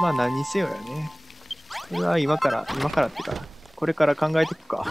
まあ何にせよやね。これは今から、今からってか、これから考えていくか。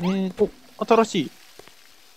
えーと、新しい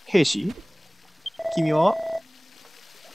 兵士？君は？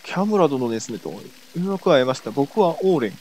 キャムラ殿ですねと。ようやく会えました。僕はオーレン。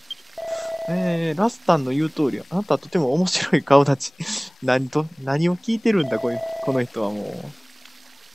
えー、ラスタンの言う通り、あなたはとても面白い顔立ち。何と、何を聞いてるんだ、これこの人はもう。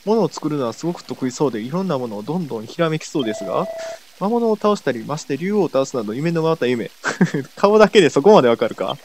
物を作るのはすごく得意そうで、いろんなものをどんどんひらめきそうですが、魔物を倒したり、まして竜王を倒すなど夢のまた夢。顔だけでそこまでわかるか？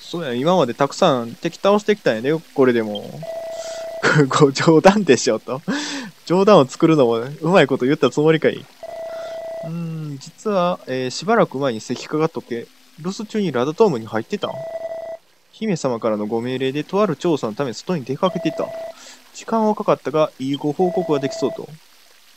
そうや、今までたくさん敵倒してきたんやね、これでも。こう冗談でしょ、と。冗談を作るのもうまいこと言ったつもりかい？うーん、実は、えーしばらく前に石化が解け、ロス中にラダトームに入ってた姫様からのご命令でとある調査のため外に出かけていた。時間はかかったが、いいご報告ができそうと。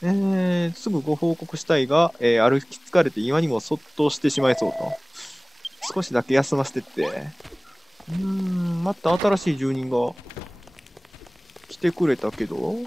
えー、すぐご報告したいが、えー歩き疲れて今にもそっとしてしまいそうと。少しだけ休ませてって。うーん、また新しい住人が来てくれたけど、こ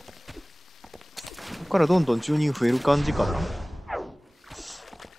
こからどんどん住人増える感じかな。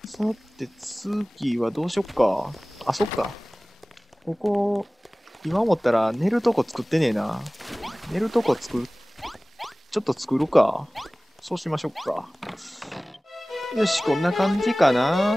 さて、次はどうしよっか。あ、そっか。ここ、今思ったら寝るとこ作ってねえな。寝るとこ作る、ちょっと作るか。そうしましょうか。よし、こんな感じかな。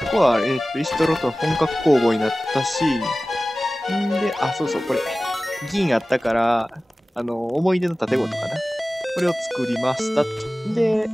ここは、えっ、と、石トロと本格工房になったし、んで、あ、そうそう、これ、銀あったから、あの、思い出の建物かな。これを作りました。で、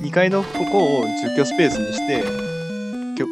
2階のここを住居スペースにして、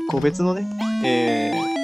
個別のね、えー、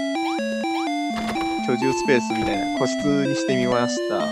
居住スペースみたいな個室にしてみました。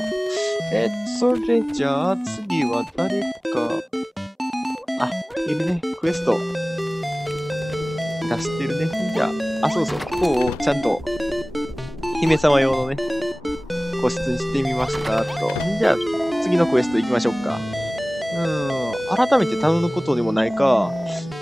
え、それじゃあ次は誰か、あ、いるね、クエスト出してるね。じゃあ、あ、そうそう、ここをちゃんと、姫様用のね、個室にしてみましたと。じゃあ、次のクエスト行きましょうか。うーん、改めて頼むことでもないか。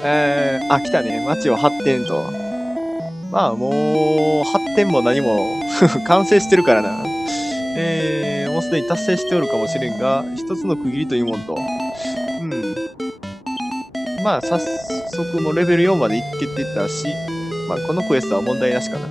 えー、あ、来たね。街を発展と。まあ、もう、発展も何も 完成してるからな。えー、もうすでに達成しておるかもしれんが、一つの区切りというもんと。うん。まあ、早速もレベル4までいけてたし、まあ、このクエストは問題なしかな。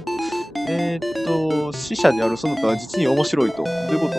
えー、っと、死者であるその他は実に面白いと。どういうこと？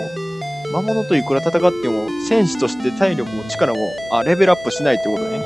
魔物といくら戦っても、戦士として体力も力も、あ、レベルアップしないってことね。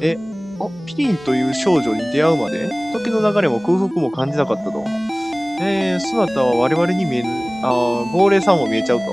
え、あ、ピリンという少女に出会うまで、時の流れも空腹も感じなかったと。えー、そなたは我々に見えぬ、あー亡霊さんも見えちゃうと。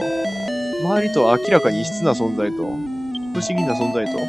周りとは明らかに異質な存在と、不思議な存在と、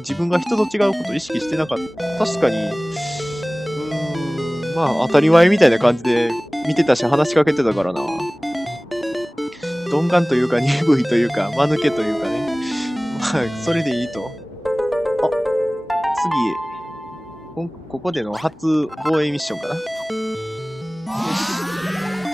自分が人と違うことを意識してなかった。確かに、うーん、まあ当たり前みたいな感じで見てたし話しかけてたからな。鈍感というか鈍いというか、間抜けというかね。まあ、それでいいと。次、こここでの初防衛ミッションかな。よし。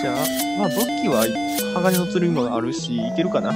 じゃあ、まあ、武器は、鋼の剣もあるし、いけるかな。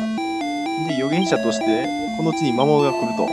で、預言者として、この地に魔物が来ると。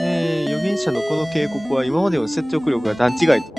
えー、預言者のこの警告は今までの説得力が段違いと。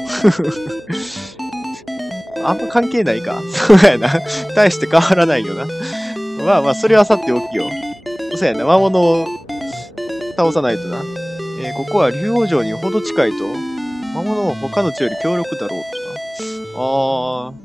あんま関係ないか。そうやな。大して変わらないよな。まあまあ、それはさておきよ。そうやな。魔物を倒さないとな。ここは竜王城にほど近いと。魔物は他の地より強力だろうとな。あー。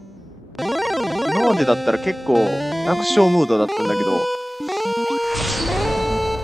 今までだったら結構楽勝ムードだったんだけど、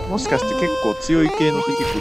もしかして結構強い系の敵来る？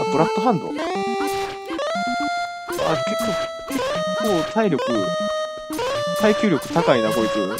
あ、ブラッドハンド？あ、結構、結構体力、耐久力高いな、こいつ。うん。あい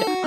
た。い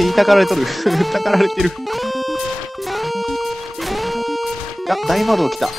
手にたかられとる。たかられてる。あ、大魔道来た。あ、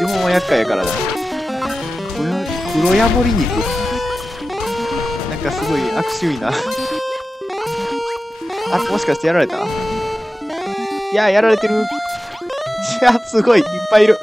呪文は厄介やからな。黒黒ヤモリ肉。なんかすごい悪趣味な。あ、もしかしてやられた？いや、やられてる。いや、すごい、いっぱいいる。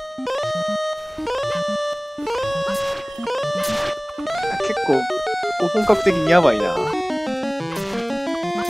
本格的にやばいな。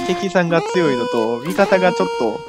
敵さんが強いのと、味方がちょっと、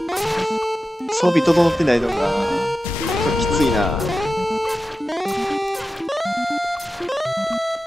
装備整ってないのが、ちょっときついな。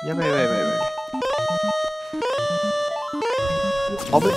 やばいやばいやばいやばい。あぶ。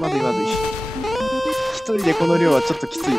まずいまずい。一人でこの量はちょっときついぞ。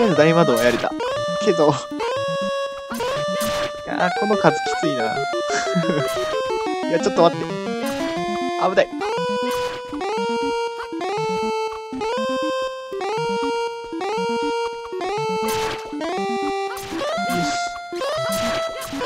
りあえず大魔道はやれた。けど、いやー、この数きついな。いや、ちょっと待って。危ない。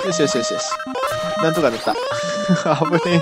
よし。よしよしよしよし。なんとかなった。危ねえ。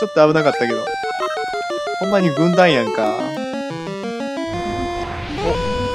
ちょっと危なかったけど。ほんまに軍団やんか。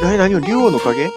なになに？竜王の影、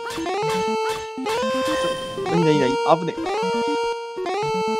なになになに？危ねえ。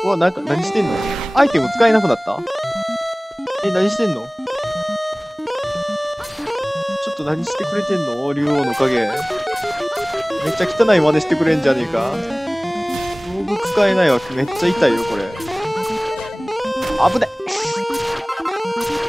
うわ、なんか、何してんの？アイテム使えなくなった？え、何してんの？ちょっと何してくれてんの？竜王の影。めっちゃ汚い真似してくれんじゃねえか？道具使えないわ。めっちゃ痛いよ、これ。危ねほ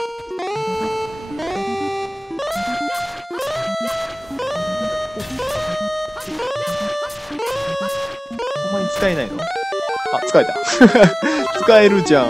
使えないの？あ、使えた。使えるじゃん。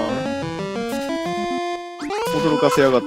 驚かせやがって。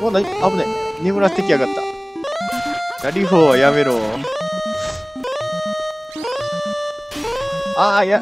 うわ、なに？危ねえ。眠らせてきやがった。ガリフォーはやめろ。ああ、や、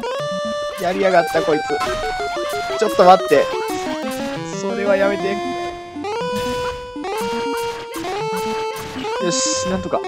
やりやがった、こいつ。ちょっと待って。それはやめて。よし、なんとか。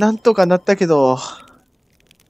なんとかなったけど。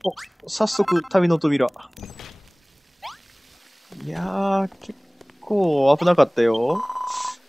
お、早速、旅の扉。いやー、結構危なかったよ。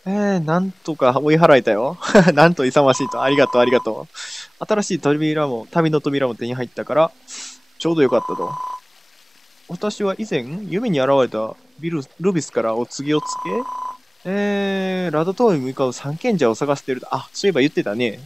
えー、なんとか追い払えたよ。なんと勇ましいと。ありがとう、ありがとう。新しい扉も、旅の扉も手に入ったから、ちょうどよかったと。私は以前、夢に現れたビル、ルビスからお告げをつけ、えー、ラド島に向かう三賢者を探してると。あ、そういえば言ってたね。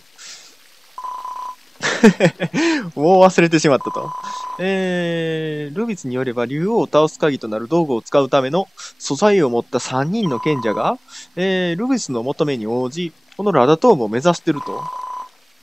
もう忘れてしまったと。えー、ルビスによれば竜王を倒す鍵となる道具を使うための素材を持った3人の賢者が、えー、ルビスの求めに応じ、このラダトームを目指してると。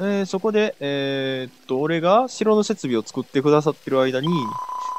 えー、そこで、えー、っと、俺が城の設備を作ってくださってる間に、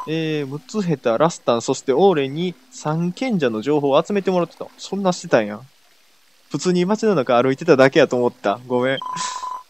えー、ムツヘタ、ラスタン、そしてオーレンに三賢者の情報を集めてもらってた。そんなしてたんや。普通に街の中歩いてただけやと思った。ごめん。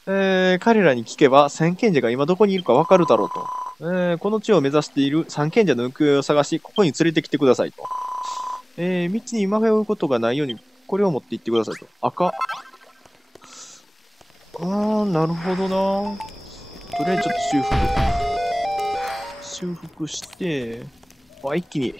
えー、彼らに聞けば、三賢者が今どこにいるかわかるだろうと。えー、この地を目指している三賢者の行方を探し、ここに連れてきてくださいと。えー、道に迷うことがないように、これを持って行ってくださいと。赤。あー、なるほどな。とりあえずちょっと修復。修復して、あ、一気に、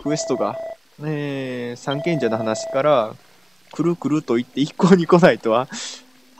クエストが、えー、三賢者の話から、くるくると言って一向に来ないとは、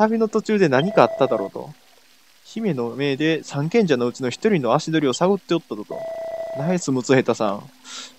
旅の途中で何かあっただろうと。姫の命で三賢者のうちの一人の足取りを探っておったとと。ナイスムツヘタさん。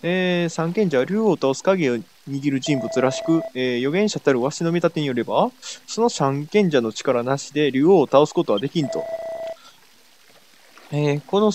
えー、三賢者は竜王を倒す影を握る人物らしく、えー、預言者たるわしの見立てによれば、その三賢者の力なしで竜王を倒すことはできんと。えー、この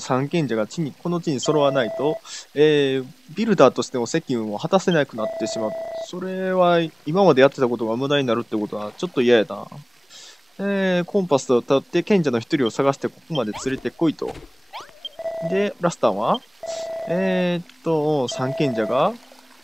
三賢者が地に、この地に揃わないと、えー、ビルダーとしての責務を果たせなくなってしまう。それは、今までやってたことが無駄になるってことは、ちょっと嫌やな。えー、コンパスをたって賢者の一人を探してここまで連れてこいと。で、ラスタンはえー、っと、三賢者が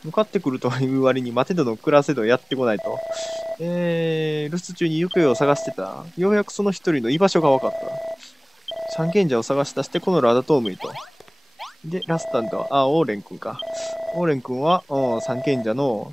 向かってくるという割に待てどの暮らせどやってこないと。えー、留守中に行方を探してた。ようやくその一人の居場所が分かった。三賢者を探し出してこのラダトームへと。で、ラスタンと、あ、オーレン君か。オーレン君は、うん三賢者の、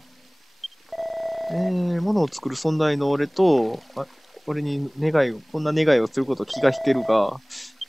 えー、物を作る存在の俺と、あ俺に願いを、こんな願いをすること気が引けるが、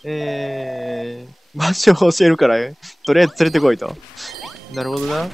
えー、場所を教えるから、とりあえず連れてこいと。なるほどな。よ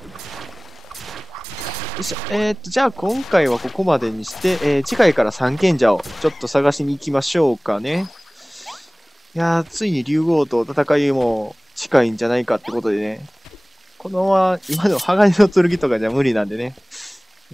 いしょ。えー、っと、じゃあ今回はここまでにして、えー、次回から三賢者をちょっと探しに行きましょうかね。いやー、ついに竜王と戦いも近いんじゃないかってことでね。このまま、今の鋼の剣とかじゃ無理なんでね。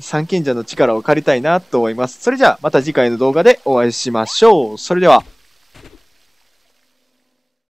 三賢者の力を借りたいなと思います。それじゃあまた次回の動画でお会いしましょう。それでは。